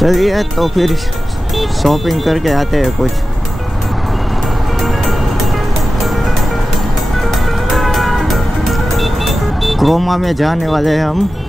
चलिए तो फिर शॉपिंग करके आते हैं कुछ। क्रोमा में जाने वाले हैं हम।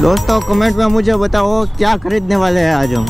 दोस्तों कमेंट में मुझे बताओ, क्या खरीदने वाले हैं आज हम?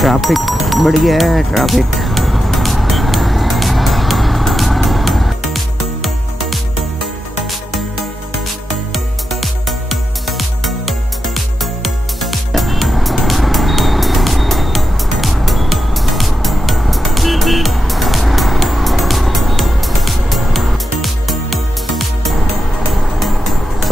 ट्रैफ़िक बढ़ गया है, ट्रैफ़िक।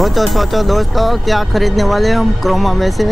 सोचो सोचो दोस्तों, क्या खरीदने वाले हम? क्रोमा में से।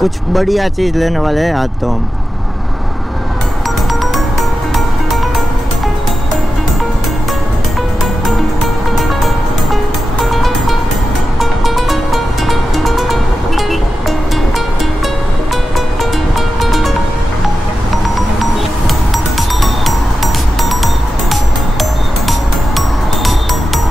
कुछ बढ़िया चीज़ लेने वाले हैं आज तो हम।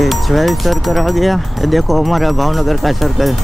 ये ज्वेल सर्कल आ गया ये देखो हमारा भावनगर का सर्कल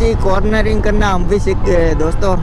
थोड़ी सी कॉर्नरिंग करना हम भी सीख गए दोस्तों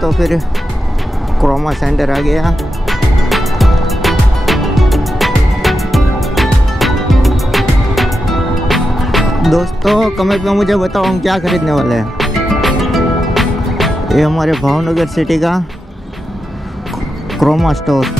तो फिर क्रोमा सेंटर आ गया। दोस्तों, कमेंट में मुझे बताओ हम क्या खरीदने वाले हैं। ये हमारे भावनगर सिटी का क्रोमा स्टोर।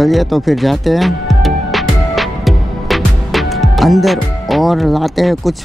चलिए तो फिर जाते हैं। अंदर और लाते हैं कुछ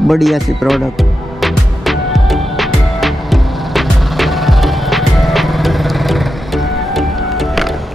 बढ़िया सी प्रोडक्ट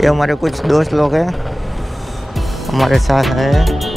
ये हमारे कुछ दोस्त लोग हैं। हमारे साथ है।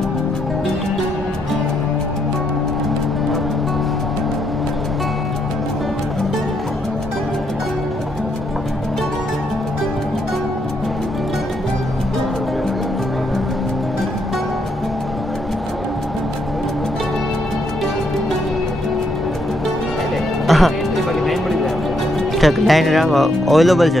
છે લાઈન રાખો અવેલેબલ છે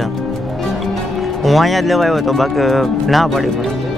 હું અહીંયા જ લેવા આવ્યો હતો બાકી ના પડી મને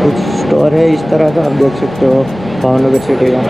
कुछ स्टोर है इस तरह का आप देख सकते हो भावनगर सिटी का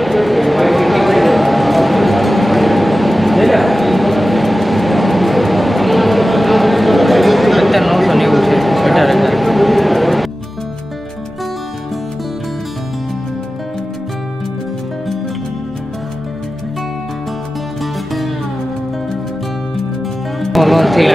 અત્યારે નવસો નેવું છે અઢાર હજાર લોનથી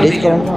ડિસ્કાઉન્ટ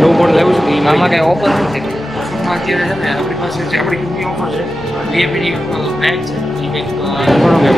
નો બોર્ડ લાવ્યું છે કે આમાં કઈ ઓફર નથી ઓફરમાં અત્યારે છે ને આપણી પાસે જે આપણી કંપની ઓફર છે ડીએપીની બેગ છે એ બેગ ઘણો કે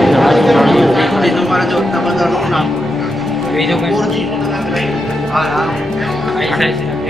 બીજું કઈ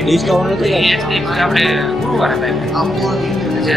ડિસ્કાઉન્ટ નથી એ આપણે ગુરુવારે થાય જે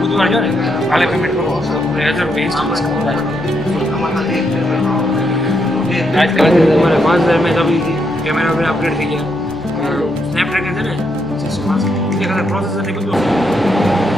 બુધવાર જો ને કાલે પેમેન્ટ કરો તો આપણે હજાર રૂપિયા ઇન્સ્ટન્ટ ડિસ્કાઉન્ટ થાય તમારે પાંચ હજાર મેં આપી હતી કેમેરા વગેરે અપગ્રેડ થઈ ગયા સ્નેપડ્રેગન છે ને છસો પાંચ એટલે કદાચ પ્રોસેસર ને બધું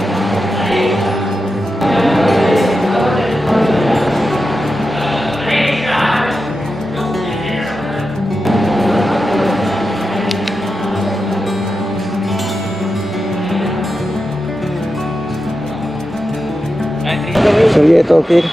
चलिए तो फिर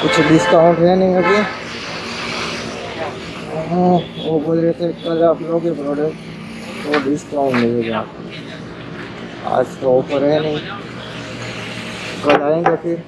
कुछ डिस्काउंट है नहीं अभी। हाँ वो बोल रहे थे, कल आप लोगे प्रोडक्ट वो डिस्काउंट मिलेगा। आपको। आज तो ऑफ़र है नहीं। कल आएँगे फिर।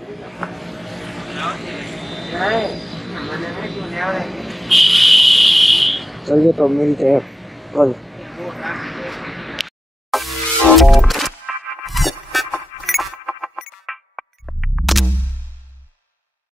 चलिए तो मिलते हैं कल।